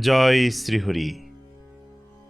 জয় শ্রীহরি।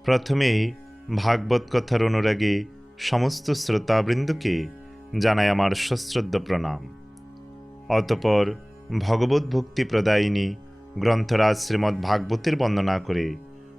প্রথমে ভাগবত কথার অনুরাগে সমস্ত শ্রোতাবৃন্দকে জানাই আমার সশ্রদ্ধ প্রণাম। অতপর ভগবত ভক্তি প্রদায়িনী গ্রন্থরাজ শ্রীমদ্ ভাগবতের বন্দনা করে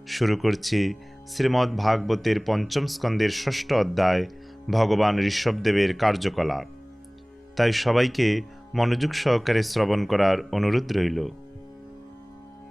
শুরু করছি শ্রীমদ্ ভাগবতের পঞ্চম স্কন্দের ষষ্ঠ অধ্যায় ভগবান ঋষভদেবের কার্যকলাপ। তাই সবাইকে মনোযোগ সহকারে শ্রবণ করার অনুরোধ রইল।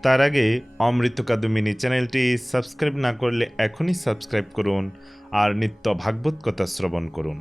তার আগে অমৃত কাদুমিনী চ্যানেলটি সাবস্ক্রাইব না করলে এখনই সাবস্ক্রাইব করুন আর নিত্য ভাগবত কথা শ্রবণ করুন।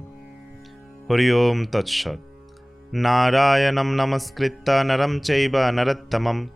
হরি ওম তৎসৎ। নারায়ণম নমস্কৃত্য, নরম চৈব নরত্তমম।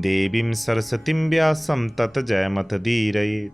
দেবীম সরস্বতীম ব্যাসম তত জয়মত ধীরয়ে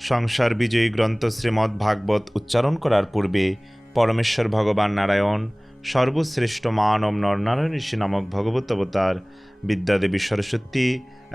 সংসার বিজয়ী গ্রন্থ শ্রীমদ্ ভাগবত উচ্চারণ করার পূর্বে পরমেশ্বর ভগবান নারায়ণ, সর্বশ্রেষ্ঠ মানব নরনারায়ণ ঋষি নামক ভগবত অবতার বিদ্যাদেবী সরস্বতী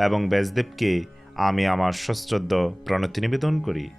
এবং ব্যাসদেবকে আমি আমার সশ্রদ্ধ প্রণতি নিবেদন করি।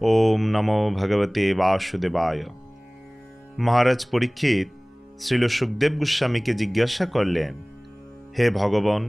ওম নমো ভগবতে বাসুদেবায়। মহারাজ পরীক্ষিত শ্রীল সুখদেব গোস্বামীকে জিজ্ঞাসা করলেন, হে ভগবান,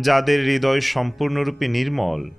যাদের হৃদয় সম্পূর্ণরূপে নির্মল,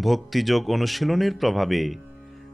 ভক্তিযোগ অনুশীলনের প্রভাবে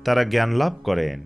তারা জ্ঞান লাভ করেন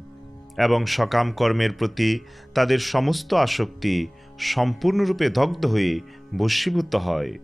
এবং সকাম কর্মের প্রতি তাদের সমস্ত আসক্তি সম্পূর্ণরূপে দগ্ধ হয়ে বশীভূত হয়।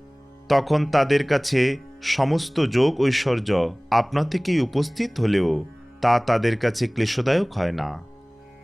তখন তাদের কাছে সমস্ত যোগ ঐশ্বর্য আপনা থেকেই উপস্থিত হলেও তা তাদের কাছে ক্লেশদায়ক হয় না।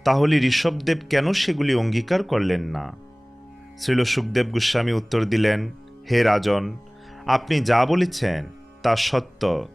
তাহলে ঋষভদেব কেন সেগুলি অঙ্গীকার করলেন না? শ্রীল সুখদেব গোস্বামী উত্তর দিলেন, হে রাজন, আপনি যা বলেছেন তা সত্য।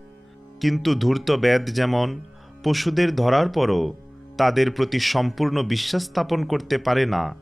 কিন্তু ধূর্ত বেদ যেমন পশুদের ধরার পরও তাদের প্রতি সম্পূর্ণ বিশ্বাস স্থাপন করতে পারে না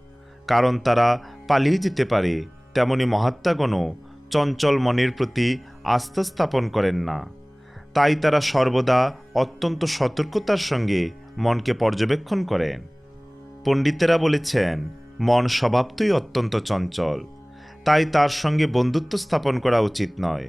কারণ তারা পালিয়ে যেতে পারে, তেমনি মহাত্মাগণও চঞ্চল মনের প্রতি আস্থা স্থাপন করেন না। তাই তারা সর্বদা অত্যন্ত সতর্কতার সঙ্গে মনকে পর্যবেক্ষণ করেন। পণ্ডিতেরা বলেছেন, মন স্বভাবতই অত্যন্ত চঞ্চল, তাই তার সঙ্গে বন্ধুত্ব স্থাপন করা উচিত নয়।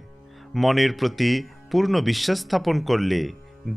মনের প্রতি পূর্ণ বিশ্বাস স্থাপন করলে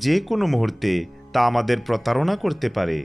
যে কোনো মুহূর্তে তা আমাদের প্রতারণা করতে পারে।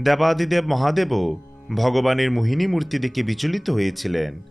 দেবাদিদেব মহাদেবও ভগবানের মোহিনী মূর্তি দেখে বিচলিত হয়েছিলেন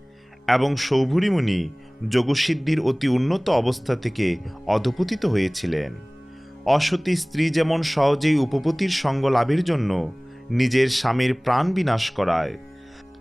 এবং সৌভুরী মুনি যোগসিদ্ধির অতি উন্নত অবস্থা থেকে অধপতিত হয়েছিলেন। অসতী স্ত্রী যেমন সহজেই উপপতির সঙ্গ লাভের জন্য নিজের স্বামীর প্রাণ বিনাশ করায়,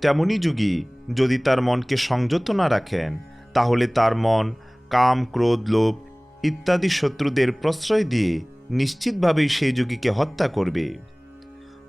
তেমনি যুগী যদি তার মনকে সংযত না রাখেন, তাহলে তার মন, কাম, ক্রোধ, লোভ ইত্যাদি শত্রুদের প্রশ্রয় দিয়ে নিশ্চিতভাবেই সেই যুগীকে হত্যা করবে।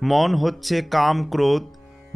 মন হচ্ছে কাম, ক্রোধ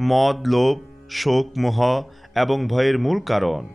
মদ, লোভ, শোক, মোহ এবং ভয়ের মূল কারণ।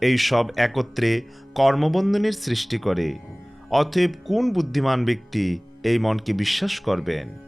এই সব একত্রে কর্মবন্ধনের সৃষ্টি করে। অতএব কোন বুদ্ধিমান ব্যক্তি এই মনকে বিশ্বাস করবেন?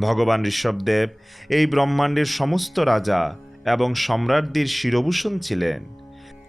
ভগবান ঋষভদেব এই ব্রহ্মাণ্ডের সমস্ত রাজা এবং সম্রাটদের শিরভূষণ ছিলেন।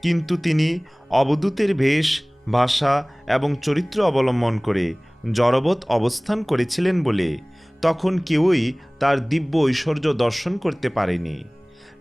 কিন্তু তিনি অবদূতের বেশ, ভাষা এবং চরিত্র অবলম্বন করে জড়বৎ অবস্থান করেছিলেন বলে তখন কেউই তার দিব্য ঐশ্বর্য দর্শন করতে পারেনি।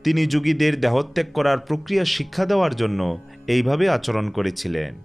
তিনি যুগীদের দেহত্যাগ করার প্রক্রিয়া শিক্ষা দেওয়ার জন্য এইভাবে আচরণ করেছিলেন।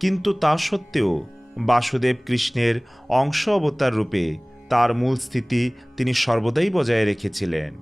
কিন্তু তা সত্ত্বেও বাসুদেব কৃষ্ণের অংশ অবতার রূপে তার মূল স্থিতি তিনি সর্বদাই বজায় রেখেছিলেন।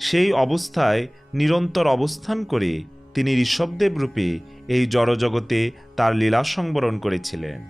সেই অবস্থায় নিরন্তর অবস্থান করে তিনি ঋষভদেব রূপে এই জড়জগতে তার লীলা সংবরণ করেছিলেন।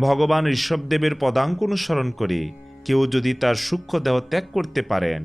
ভগবান ঋষভদেবের পদাঙ্ক অনুসরণ করে কেউ যদি তার সূক্ষ্ম দেহ ত্যাগ করতে পারেন,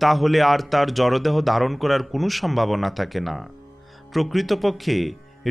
তাহলে আর তার জড়দেহ ধারণ করার কোনো সম্ভাবনা থাকে না। প্রকৃতপক্ষে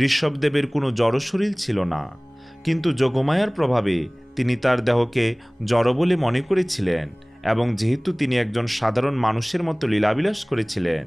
ঋষভদেবের কোনো জড় শরীর ছিল না, কিন্তু যোগমায়ার প্রভাবে তিনি তার দেহকে জড় বলে মনে করেছিলেন এবং যেহেতু তিনি একজন সাধারণ মানুষের মতো লীলাবিলাস করেছিলেন,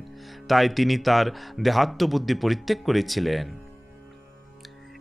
তাই তিনি তার দেহাত্মবুদ্ধি পরিত্যাগ করেছিলেন।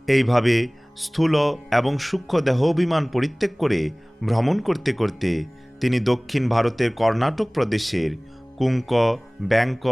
এইভাবে স্থূল এবং সূক্ষ্ম দেহাভিমান পরিত্যাগ করে ভ্রমণ করতে করতে তিনি দক্ষিণ ভারতের কর্ণাটক প্রদেশের কুঙ্ক ব্যাঙ্ক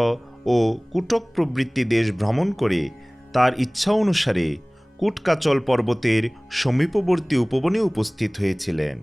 ও কুটক প্রবৃত্তি দেশ ভ্রমণ করে তার ইচ্ছা অনুসারে কুটকাচল পর্বতের সমীপবর্তী উপবনে উপস্থিত হয়েছিলেন।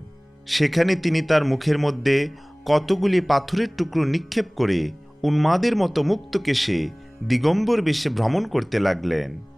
সেখানে তিনি তার মুখের মধ্যে কতগুলি পাথরের টুকরো নিক্ষেপ করে উন্মাদের মতো মুক্ত কেশে দিগম্বর বেশে ভ্রমণ করতে লাগলেন।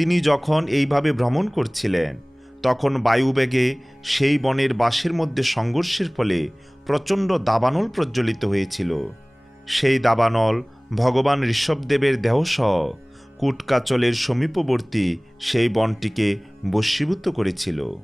তিনি যখন এইভাবে ভ্রমণ করছিলেন, তখন বায়ুবেগে সেই বনের বাঁশের মধ্যে সংঘর্ষের ফলে প্রচণ্ড দাবানল প্রজ্বলিত হয়েছিল। সেই দাবানল ভগবান ঋষভদেবের দেহসহ কুটকাচলের সমীপবর্তী সেই বনটিকে বশীভূত করেছিল।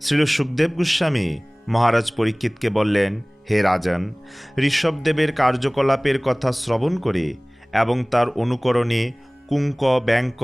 শ্রীল সুখদেব গোস্বামী মহারাজ পরীক্ষিতকে বললেন, হে রাজন, ঋষভদেবের কার্যকলাপের কথা শ্রবণ করে এবং তার অনুকরণে কুঙ্ক, ব্যাঙ্ক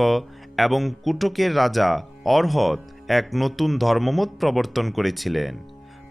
এবং কুটকের রাজা অর্হত এক নতুন ধর্মমত প্রবর্তন করেছিলেন।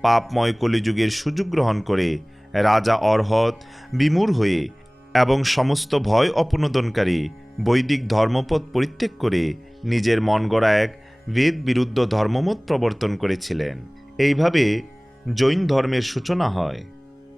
পাপময় কলিযুগের সুযোগ গ্রহণ করে রাজা অর্হত বিমূর হয়ে এবং সমস্ত ভয় অপনোদনকারী বৈদিক ধর্মপদ পরিত্যাগ করে নিজের মন গড়া এক বেদ বিরুদ্ধ ধর্মমত প্রবর্তন করেছিলেন। এইভাবে জৈন ধর্মের সূচনা হয়।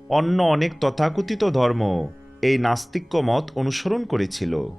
অন্য অনেক তথাকথিত ধর্ম এই নাস্তিক্য মত অনুসরণ করেছিল।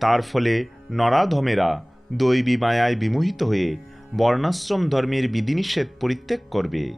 তার ফলে নরাধমেরা দৈবী মায়ায় বিমোহিত হয়ে বর্ণাশ্রম ধর্মের বিধিনিষেধ পরিত্যাগ করবে।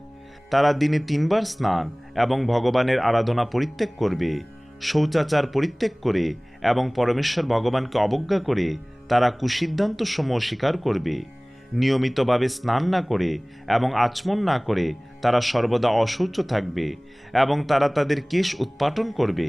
তারা দিনে তিনবার স্নান এবং ভগবানের আরাধনা পরিত্যাগ করবে, শৌচাচার পরিত্যাগ করে এবং পরমেশ্বর ভগবানকে অবজ্ঞা করে তারা কুসিদ্ধান্ত সমূহ স্বীকার করবে। নিয়মিতভাবে স্নান না করে এবং আচমন না করে তারা সর্বদা অশৌচ থাকবে এবং তারা তাদের কেশ উৎপাটন করবে।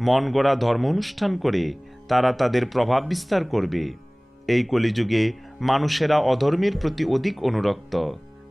মন গড়া ধর্ম অনুষ্ঠান করে তারা তাদের প্রভাব বিস্তার করবে। এই কলিযুগে মানুষেরা অধর্মের প্রতি অধিক অনুরক্ত।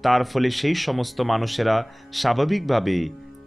তার ফলে সেই সমস্ত মানুষেরা স্বাভাবিকভাবে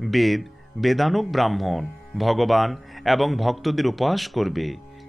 বেদ বেদানুক ব্রাহ্মণ, ভগবান এবং ভক্তদের উপহাস করবে।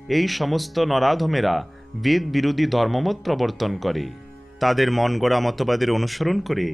এই সমস্ত নরাধমেরা বেদ বিরোধী ধর্মমত প্রবর্তন করে। তাদের মন গড়া মতবাদের অনুসরণ করে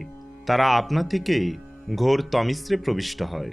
তারা আপনা থেকেই ঘোর তমিশ্রে প্রবিষ্ট হয়।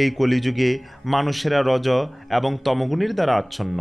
এই কলিযুগে মানুষেরা রজ এবং তমগুণের দ্বারা আচ্ছন্ন।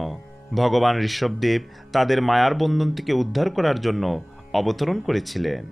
ভগবান ঋষভদেব তাদের মায়ার বন্ধন থেকে উদ্ধার করার জন্য অবতরণ করেছিলেন।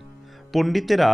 পণ্ডিতেরা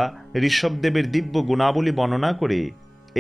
ঋষভদেবের দিব্য গুণাবলী বর্ণনা করে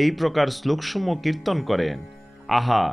এই প্রকার শ্লোকসমূহ কীর্তন করেন। আহা,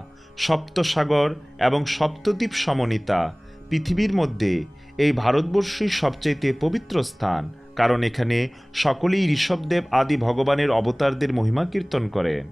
সপ্তসাগর এবং সপ্তদ্বীপ সমনিতা পৃথিবীর মধ্যে এই ভারতবর্ষই সবচাইতে পবিত্র স্থান, কারণ এখানে সকলেই ঋষভদেব আদি ভগবানের অবতারদের মহিমা কীর্তন করেন।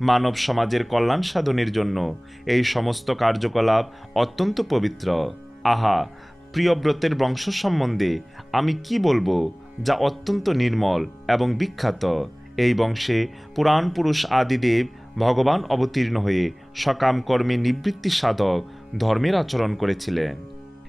মানব সমাজের কল্যাণ সাধনের জন্য এই সমস্ত কার্যকলাপ অত্যন্ত পবিত্র। আহা প্রিয়ব্রতের বংশ সম্বন্ধে আমি কি বলব যা অত্যন্ত নির্মল এবং বিখ্যাত? এই বংশে পুরাণ পুরুষ আদিদেব ভগবান অবতীর্ণ হয়ে সকাম কর্মে নিবৃত্তি সাধক ধর্মের আচরণ করেছিলেন।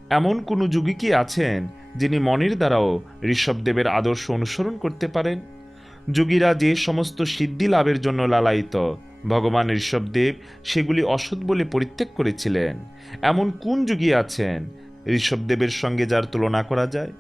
এমন কোনো যুগী কি আছেন যিনি মনের দ্বারাও ঋষভদেবের আদর্শ অনুসরণ করতে পারেন? যোগীরা যে সমস্ত সিদ্ধি লাভের জন্য লালায়িত। ভগবান ঋষভদেব সেগুলি অসৎ বলে পরিত্যাগ করেছিলেন। এমন কোন যুগী আছেন? ঋষভদেবের সঙ্গে যার তুলনা করা যায়?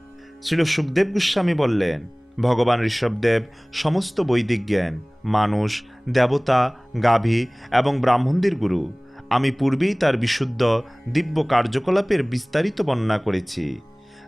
শ্রীল সুখদেব গোস্বামী বললেন, ভগবান ঋষভদেব সমস্ত বৈদিক জ্ঞান, মানুষ, দেবতা, গাভী এবং ব্রাহ্মণদের গুরু। আমি পূর্বেই তার বিশুদ্ধ দিব্য কার্যকলাপের বিস্তারিত বর্ণনা করেছি,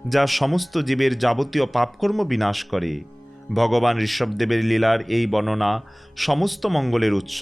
যা সমস্ত জীবের যাবতীয় পাপকর্ম বিনাশ করে। ভগবান ঋষভদেবের লীলার এই বর্ণনা সমস্ত মঙ্গলের উৎস,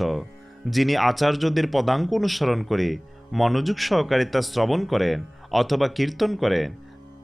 যিনি আচার্যদের পদাঙ্ক অনুসরণ করে মনোযোগ সহকারে তা শ্রবণ করেন অথবা কীর্তন করেন,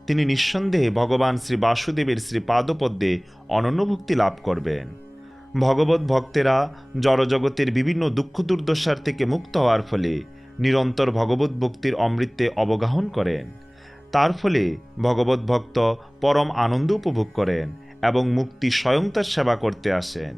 তিনি নিঃসন্দেহে ভগবান শ্রী বাসুদেবের শ্রী পাদপদ্মে অনন্যভুক্তি লাভ করবেন। ভগবত ভক্তেরা জড়জগতের বিভিন্ন দুঃখ দুর্দশার থেকে মুক্ত হওয়ার ফলে নিরন্তর ভগবত ভক্তির অমৃতে অবগাহন করেন। তার ফলে ভগবত ভক্ত পরম আনন্দ উপভোগ করেন এবং মুক্তি স্বয়ং তার সেবা করতে আসেন।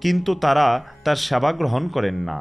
কিন্তু তারা তার সেবা গ্রহণ করেন না।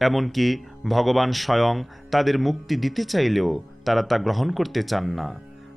এমনকি ভগবান স্বয়ং তাদের মুক্তি দিতে চাইলেও তারা তা গ্রহণ করতে চান না।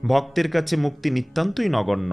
ভক্তের কাছে মুক্তি নিতান্তই নগণ্য,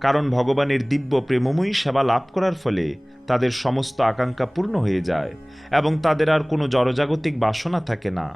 কারণ ভগবানের দিব্য প্রেমময়ী সেবা লাভ করার ফলে তাদের সমস্ত আকাঙ্ক্ষা পূর্ণ হয়ে যায় এবং তাদের আর কোনো জড়জাগতিক বাসনা থাকে না।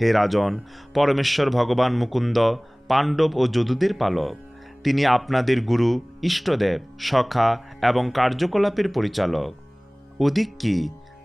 হে রাজন, পরমেশ্বর ভগবান মুকুন্দ, পাণ্ডব ও যদুদের পালক তিনি আপনাদের গুরু ইষ্টদেব, সখা এবং কার্যকলাপের পরিচালক। অধিক কি,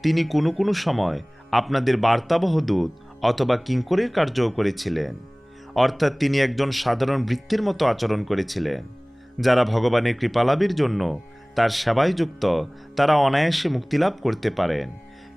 তিনি কোনো কোনো সময় আপনাদের বার্তাবহ দূত অথবা কিঙ্করের কার্যও করেছিলেন। অর্থাৎ তিনি একজন সাধারণ বৃত্তির মতো আচরণ করেছিলেন, যারা ভগবানের কৃপালাভের জন্য তার সেবায় যুক্ত, তারা অনায়াসে মুক্তিলাভ করতে পারেন।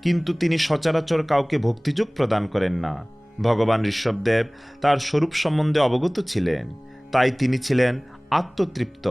কিন্তু তিনি সচরাচর কাউকে ভক্তিযোগ প্রদান করেন না। ভগবান ঋষভদেব তার স্বরূপ সম্বন্ধে অবগত ছিলেন, তাই তিনি ছিলেন আত্মতৃপ্ত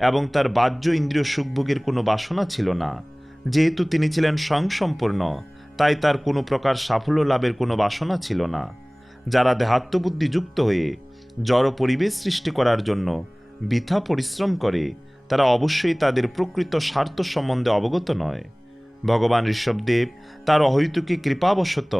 এবং তার বাহ্য ইন্দ্রিয় সুখভোগের কোনো বাসনা ছিল না। যেহেতু তিনি ছিলেন স্বয়ংসম্পূর্ণ, তাই তার কোনো প্রকার সাফল্য লাভের কোনো বাসনা ছিল না। যারা দেহাত্মবুদ্ধি যুক্ত হয়ে জড় পরিবেশ সৃষ্টি করার জন্য বৃথা পরিশ্রম করে, তারা অবশ্যই তাদের প্রকৃত স্বার্থ সম্বন্ধে অবগত নয়। ভগবান ঋষভদেব তার অহৈতুকী কৃপাবশত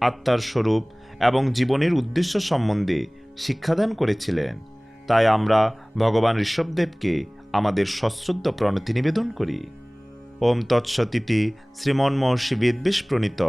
আত্মার স্বরূপ এবং জীবনের উদ্দেশ্য সম্বন্ধে শিক্ষাদান করেছিলেন। তাই আমরা ভগবান ঋষভদেবকে আমাদের সশ্রদ্ধ প্রণতি নিবেদন করি। ওম তৎসতিতি শ্রীমন মহর্ষি বেদবেশ প্রণীত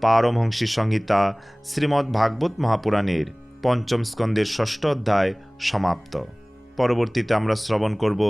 পারমহংসী সংহিতা শ্রীমদ্ ভাগবত মহাপুরাণের পঞ্চম স্কন্দের ষষ্ঠ অধ্যায় সমাপ্ত। পরবর্তীতে আমরা শ্রবণ করব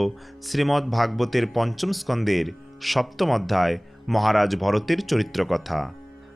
শ্রীমদ্ ভাগবতের পঞ্চম স্কন্দের সপ্তম অধ্যায় মহারাজ ভরতের চরিত্র কথা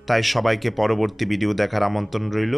তাই সবাইকে পরবর্তী ভিডিও দেখার আমন্ত্রণ রইল।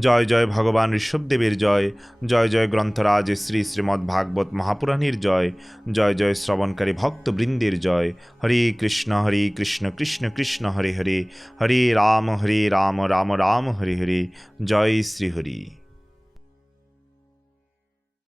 জয় জয় ভগবান ঋষভদেবের জয়। জয় জয় গ্রন্থরাজ শ্রী শ্রীমদ্ ভাগবত মহাপুরাণীর জয়। জয় জয় শ্রবণকারী ভক্তবৃন্দের জয়। হরে কৃষ্ণ হরে কৃষ্ণ কৃষ্ণ কৃষ্ণ, হরে হরে। হরে রাম হরে রাম রাম রাম, হরে হরে। জয় শ্রী হরি